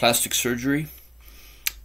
Plastic surgery.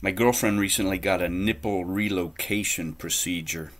My girlfriend recently got a nipple relocation procedure.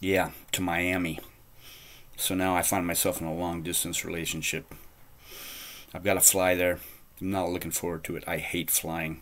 Yeah, to Miami. So now I find myself in a long distance relationship. I've got to fly there. I'm not looking forward to it. I hate flying.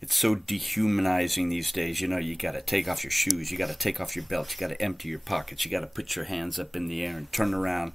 It's so dehumanizing these days. You know, you got to take off your shoes, you got to take off your belt, you got to empty your pockets, you got to put your hands up in the air and turn around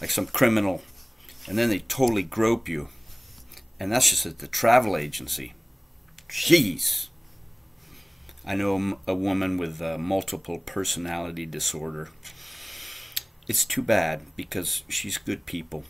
like some criminal. And then they totally grope you. And that's just at the travel agency. Jeez. I know a woman with a multiple personality disorder. It's too bad because she's good people.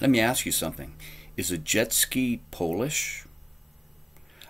Let me ask you something. Is a jet ski Polish?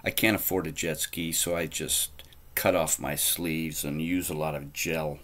I can't afford a jet ski, so I just cut off my sleeves and use a lot of gel.